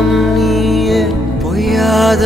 தவம் நீயே பொய்யாத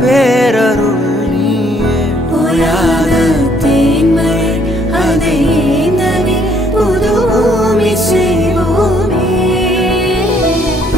பேரருள் நீயே. ஓயாத தேன்மழை அதை ஏந்தவே புது பூமி செய்வோமே.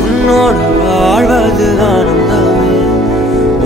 உன்னோடு வாழ்வது ஆனந்தமே.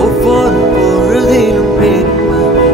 ஒவ்வொரு பொழுதிலும் பெருமமே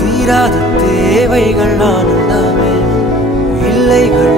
தீராத தேவைகள் ஆனந்தமே. இல்லைகள்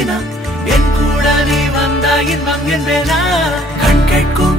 தினம் என் கூட நீ வந்தா இன்பம் என்பேனா? கண் கேட்கும்.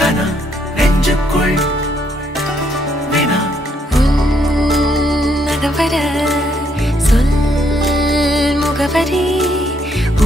கனம் நெஞ்சுக்குள் வினா வர சொல் முகவரி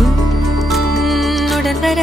உன்னுடன் வர.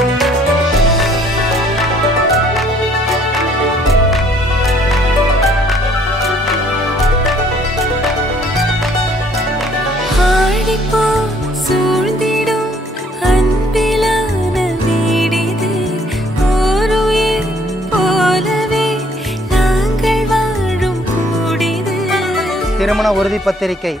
திருமண உறுதி பத்திரிகை.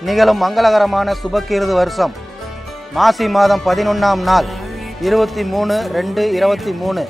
நிகழும் மங்களகரமான சுபக்கிருது வருஷம். மாசி மாதம் பதினொன்றாம் நாள் இருபத்தி மூணு ரெண்டு இருபத்தி மூணு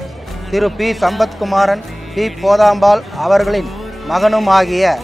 திரு பி. சம்பத்குமாரன் பி. போதாம்பாள் அவர்களின் மகனும் ஆகிய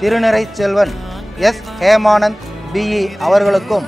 திருநிறை செல்வன் எஸ். ஹேமானந்த் பிஇ அவர்களுக்கும்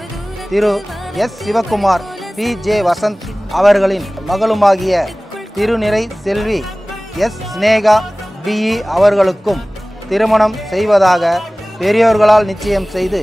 Thiru S. Sivakumar P. J. Vasanth அவர்களின் மகளுமாகிய திருநிறை செல்வி எஸ். சினேகா பிஇ அவர்களுக்கும் திருமணம் செய்வதாக பெரியோர்களால் நிச்சயம் செய்து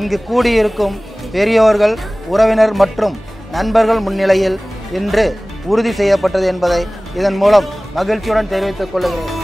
இங்கு கூடியிருக்கும் பெரியோர்கள் உறவினர் மற்றும் நண்பர்கள் முன்னிலையில் இன்று உறுதி செய்யப்பட்டது என்பதை இதன் மூலம் மகிழ்ச்சியுடன் தெரிவித்துக் கொள்கிறேன்.